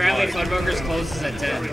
Apparently, Fuddruckers closes at 10.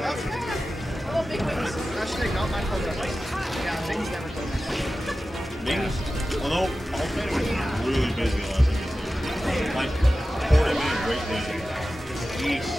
Oh, big wings. Actually, not my. Yeah, Ming's never me. Mings, although I'll say it was really busy last episode. Like 40 minute wait list. Yeesh.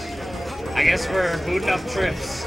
I guess we're booting up trips.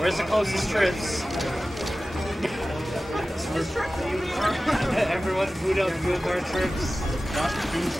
Where's the closest trips? Everyone boot up boot our trips. Josh McCoon's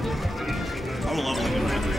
I would love to live in Ramsey's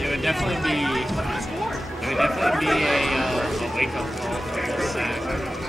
It would definitely be. It would definitely be a, uh, a wake up call for Zach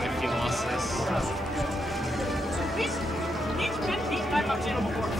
if he lost this. He's, he's been beat by Montana before.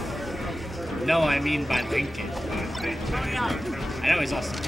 No, I mean by Lincoln. I know he's lost the.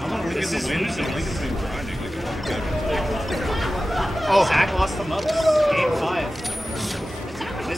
I'm at This is losers. and Lincoln's been grinding like a fucking guy. Oh, Zach lost the most. Game five.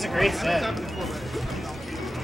This is a great set.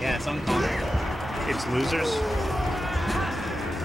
Yeah, it's uncommon. It's losers.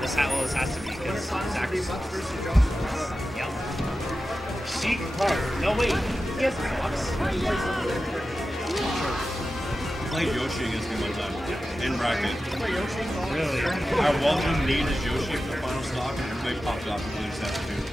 This hat well, this has to be because Zach is. Yep. Sheik Park. No wait, he has blocks. Played Yoshi against me one time in bracket. Really? I wasn't named as Yoshi for the final stock, and everybody popped off and played Saskatoon.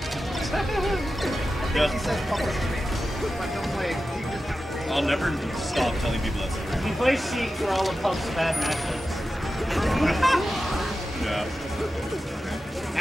Just, I'll never stop telling people that story. He plays Sheik for all of Puff's bad matchups. Yeah.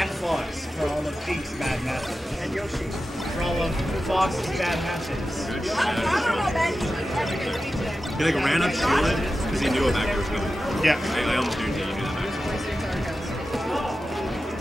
And Fox for all of Peak's bad matchups. And Yoshi for all of Fox's bad matchups. Good shit. I don't know, Ben. He's having a good week today. He like ran up shielded because he knew a backer was coming. Yeah. I, I almost guarantee you knew that backer.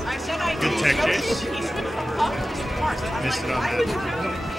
I said I Good did. tech Yoshi, chase. He switched from Puff to Marth. I'm Missed it on why that.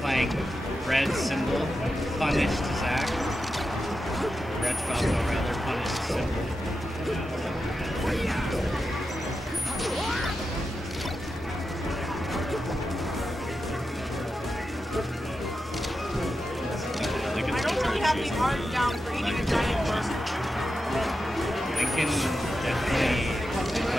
Playing red symbol, punished Zach. Red Falco rather punished symbol.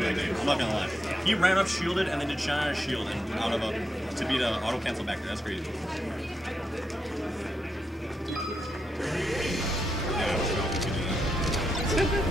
Was going in hard that game. I'm not gonna lie. He ran up shielded and then did shine shield and out of a to beat a auto cancel back there. That's crazy. I he could do that.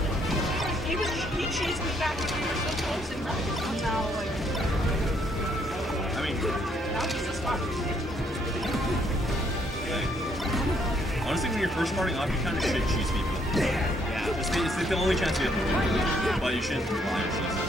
He was he chased me back when we were so close in brackets. And now like I mean, now he's just fine. like, honestly, when you're first starting off, you kind of should cheese people. Yeah. It's the, only chance you have but you shouldn't rely on cheese.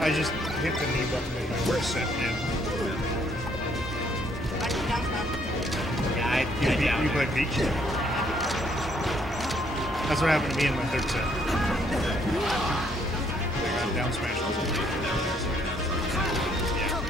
I just hit the knee button and my work set in. Back to down now. Yeah, I, You, I you, doubt you play Peach? That's what happened to me in my third set. I got down smash.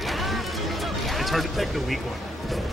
Yeah. It's hard to pick the weak one.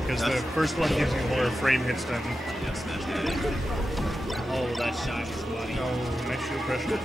Because the first one gives you more frame hits than Yeah, smash. Oh, that shot was money. no nice shield pressure.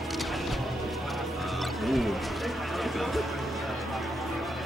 Ooh.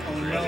Oh no.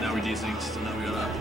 Now we're desynced, so now we gotta.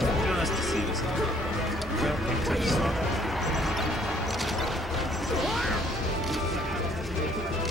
Kind of nice to see this.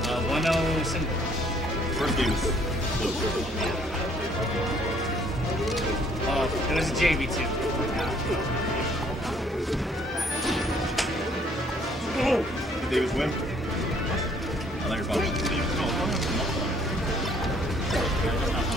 Uh, 1-0 symbol. First game was close. Oh, it was a JV2. Did Davis win? I thought you were popping.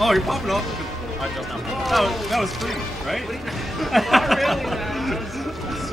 Oh, you're popping up. I just now. That was, that was free, right?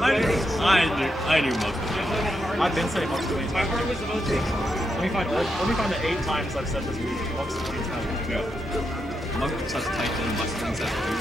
I, I knew, I knew most of it. I've been saying most of the My heart was about to Let me find let me find the eight times I've said this week. Most of the times. Yeah. Monk just has typed in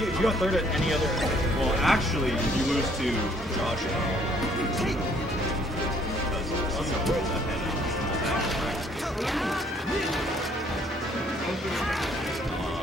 If Wilson has actually got Dude, you got third at any other. Well, actually, if you lose to Josh, uh, uh, that's not right. That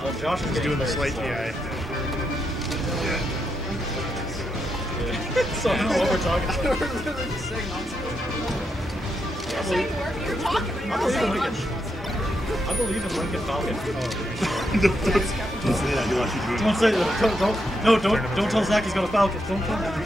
Well, Josh is doing the third, slate. so- Yeah. so I don't know what we're talking about. We're literally just saying nonsense. You're saying word, you're talking, but I believe in Lincoln. nonsense. I believe in Lincoln Falcon. Don't say that. You watch you Don't say that. Don't, don't, no, don't, don't tell Zach he's got a Falcon. Don't tell him.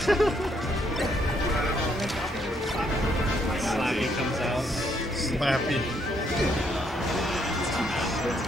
Slappy comes out. Slappy.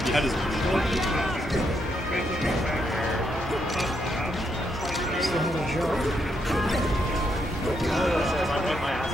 He had his I wiped my ass.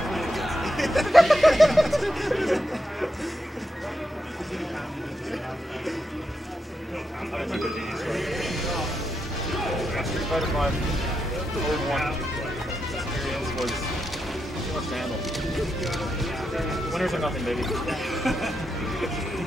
Baby.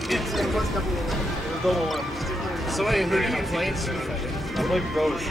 It was double one. Double one. So wait, who did you play in Street Fighter? I played Rose.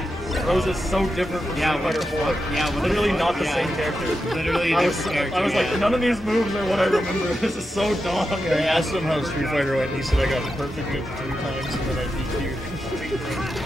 Rose is so different from Yeah, Street Fighter 4. yeah, what literally not the Yeah. same character. Literally a I was, different character. I was like, none of these moves are what I remember. This is so dumb. I asked him how Street Fighter went, and he said I got perfect it three times, and then I DQ'd.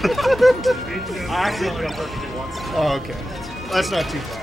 I actually only got perfect it once. Oh, okay. That's not too bad.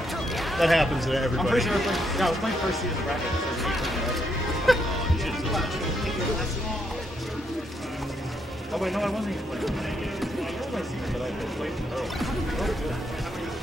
That happens to I'm everybody. pretty sure I was playing, yeah, I was playing first season bracket. so Oh wait, no, I wasn't even playing. What was my season that I played from Earl? Earl good.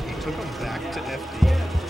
He took him back to FD.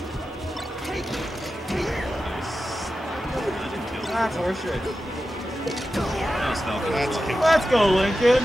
That's horseshit. That was Falcon. That's kick. Let's go, Lincoln.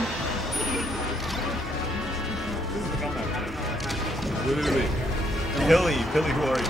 Wait, wait, wait. Billy, Billy, who are you?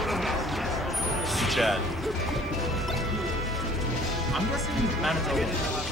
Chad. I'm guessing Manitoba.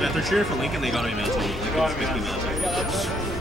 Yeah, they're cheering for Lincoln, they gotta be Manitoba. Like, Gotta be Manitoba.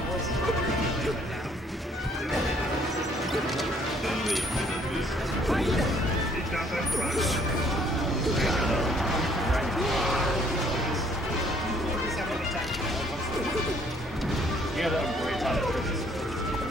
We had a great time.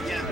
Yeah.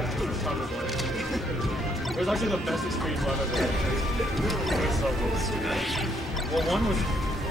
It was actually the best experience I've ever had. Was. Well, one was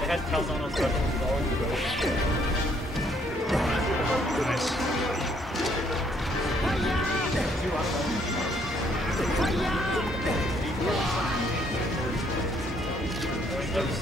they had calzone on special, which was always the best. Nice. Two out of them. That was,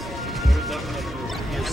definitely Yes,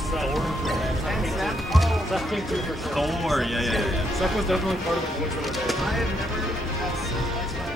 Seth came through for sure. Thor, yeah, yeah, yeah. yeah. Seth was definitely part of the boys that were there. I have never had that's I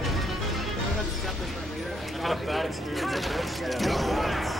never had as my leader. I had a bad experience at this. Yeah.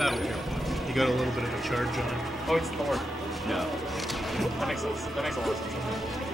That'll kill. He got a little bit of a charge on him. Oh, it's Thor. Yeah. That makes sense. That makes a lot of sense.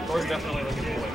Thor's definitely looking for it.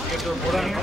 You get the report on here?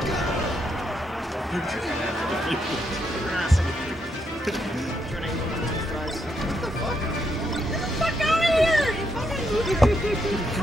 Fuck out of these guys. What the fuck? Get the fuck out of here! You fucking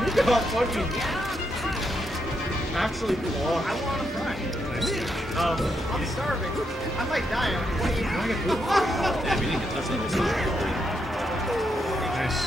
You got fucking actually blocked. I want to fry. Um, I'm starving. I might die. I'm what do you Damn, you didn't get touched on. Nice.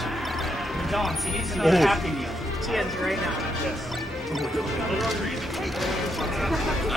Don, he needs another Happy Meal. TN's right now. yes. I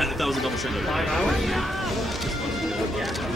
thought that was a double hours?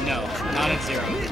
No, not at zero. You know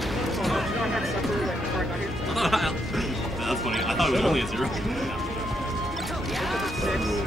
I had supper like before I got here. That's funny. I thought it was only a zero.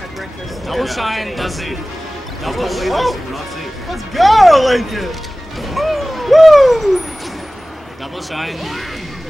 At breakfast. Double Shine does safe. double We're not safe. Let's go, Lincoln! Woo! double Shine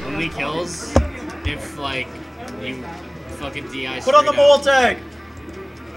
only kills if like you fucking DI. Put on the mole tag!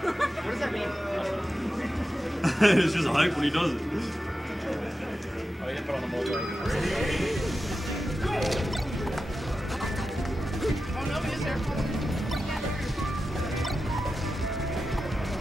What does that mean? it's just hype when he does it. Oh, you didn't put on the multi. Oh no, he is there.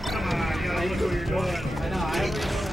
Come on, you gotta look what you're doing. I know. I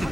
Yeah,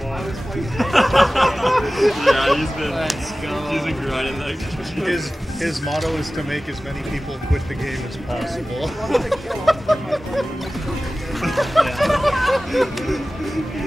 he's been. Let's go. He's been grinding like. His his motto is to make as many people quit the game as possible.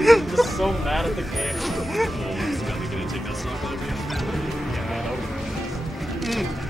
I'm just so mad at the game. Oh, he's gonna gonna take that stock out of him. Yeah, that was He's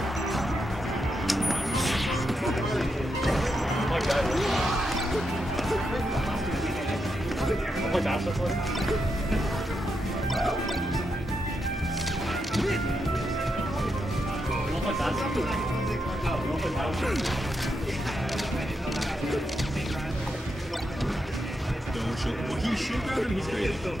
He's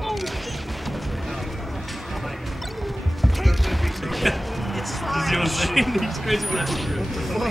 crazy. It's You see fine. what I'm saying? He's crazy when I.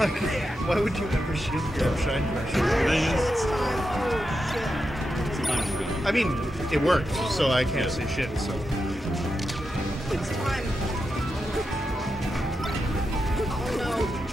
Fuck. Why would you ever shield grab shine pressure? It's time. Sometimes it's good. I mean, it worked, so I can't say shit. So It's time. Oh no.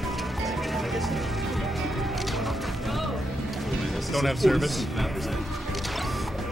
don't have service.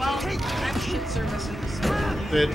Well, I have shit services. The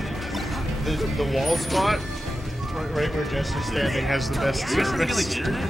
the, the wall spot, right, right where Jess is standing, has the best You guys trying to get like service. internet?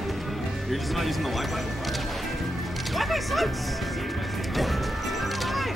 You're just not using the Wi-Fi? Wi-Fi sucks. Why?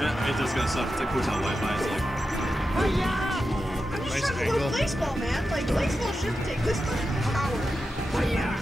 Yeah, it does gonna suck. It's like hotel Wi-Fi. It's like, Oh yeah. I'm just Nice trying to angle. load baseball, man. Like baseball should take this much power. Oh yeah.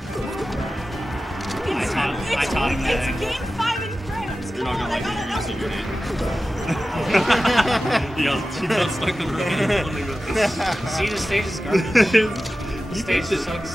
I taught, I taught him that. It's game five in France. you're not on, gonna I like it. gotta You're gonna know. see your name. he got, he got stuck in the room. See, the stage is garbage. The stage sucks.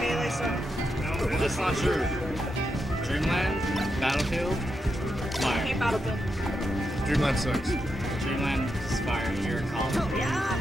Melee stuff. That's not true. Dreamland, Battlefield, Hey, Fire. Battlefield. Dreamland sucks. Dreamland, Spire, you're a college. Oh, yeah.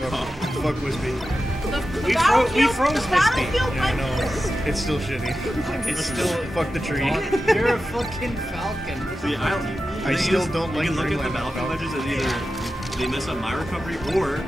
Fuck Wispy. The, the We fro- we froze the Wispy. Battlefield Yeah, I know. It's still shitty. It's still. Fuck the tree. You're a fucking falcon. See, I, I still is, don't you like can look at the Falcon. matches as either they mess up my recovery or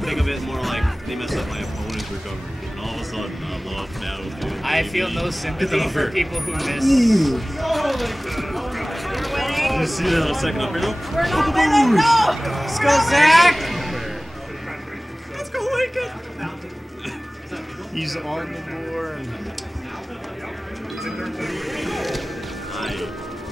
think of it more like they mess up my opponent's recovery. And all of a sudden, I love Battlefield. I feel no sympathy for over. people who miss. we're winning. You see that on the second up here though? We're not winning. No. Let's go, Zach! He's on the board.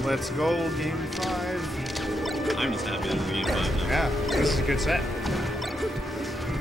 Let's go, game five. I'm just happy that it's game five now. Yeah, this is a good set.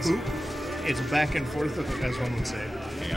Oop. It's back and forth, as one would say. Hey,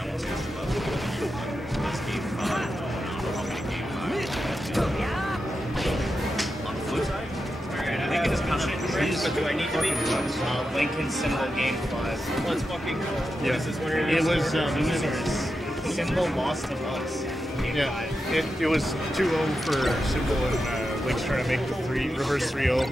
but do I need to be? Uh, Lincoln symbol game five. Let's fucking go. Yeah. This is where It was, um, Losers. Symbol lost to us. Yeah, it, it was 2-0 for Symbol and uh, Link's trying to make the three reverse 3-0.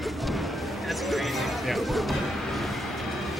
That's crazy. Yeah,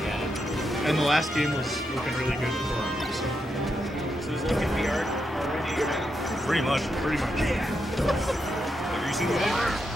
Yeah. and the last game was looking really good for him. So. So is Lincoln PR already? pretty much. Pretty much. Yeah. Have you seen the game?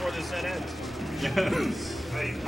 Before this set ends. Yeah.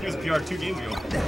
he was PR two games ago. Okay.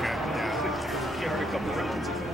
Yeah. PR a couple rounds. I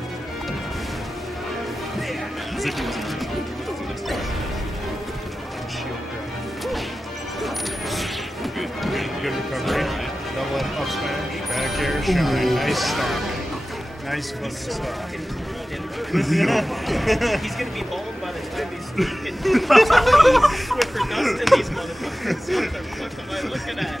He's gonna be bald by the time he's speaking. Swiffer dust in these motherfuckers. What the fuck am I looking at?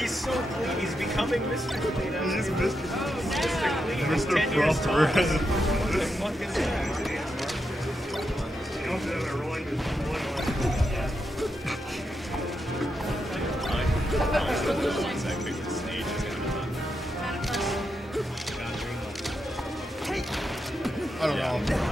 He's so clean. He's becoming oh, Mr. Clean. He's Mr. Clean. He's Mr. 10 years tall. What the fuck is that?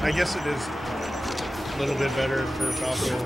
I guess it is a little bit better for Falco.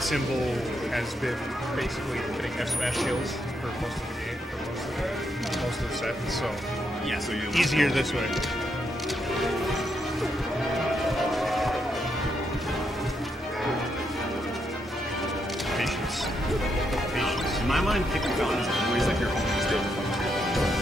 Symbol has been basically getting F smash kills for most of the game, for most of the, most of the set. So Yeah, so you easier this way. Patience. Patience. In my mind, picking Falcon is always like your home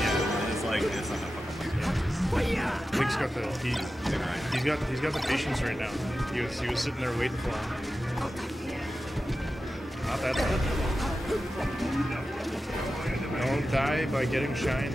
Yeah, it's like it's not Link's got the he, He's like, alright. he's got he's got the patience right now. He was he was sitting there waiting for him. Not that bad. Don't die by getting shine.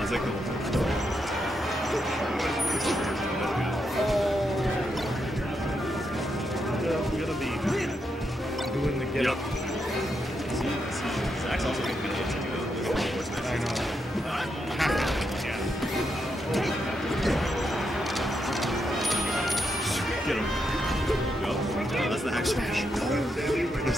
It's like the We gotta be doing the get Yep. up. Zach's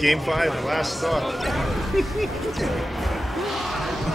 game five, last stop.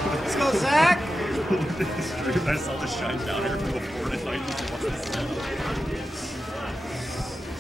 Let's go, Zach! I saw the shine down here from before and I just lost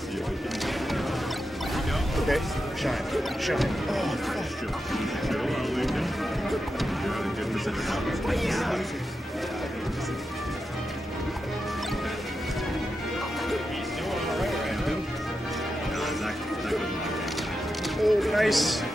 See if we can Okay, shine, shine. Oh, oh, nice. We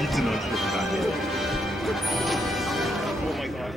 need to know to put it back in. Oh my god.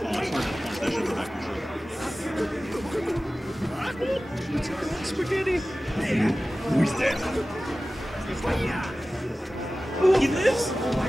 Oh, I started to punch that shit back in. Spaghetti! Who's dead? He lives! Oh my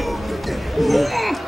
god.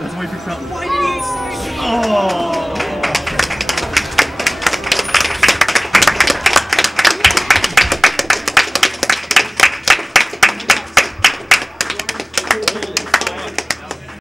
That's why you felt. Why did he? Oh!